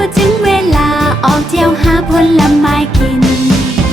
พอถึงเวลาออกเที่ยวหาผลไม้กิน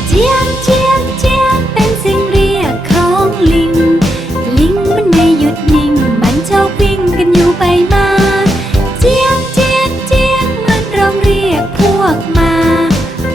เจียงเจียงเจียงเป็นสิ่งเรียกของลิง ลิงมันไม่หยุดนิ่ง มันชอบวิ่งกันอยู่ไปมา เจียงเจียงเจียงมันร้องเรียกพวกมา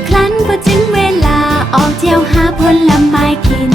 ครั้นพอถึงเวลาออกเที่ยวหาผลไม้กิน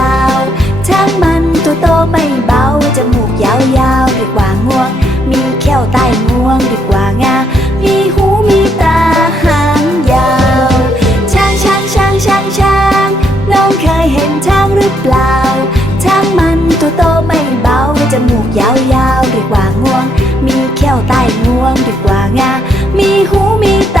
มีเขี้ยวใต้งวงดีกว่างา มีหูมีตา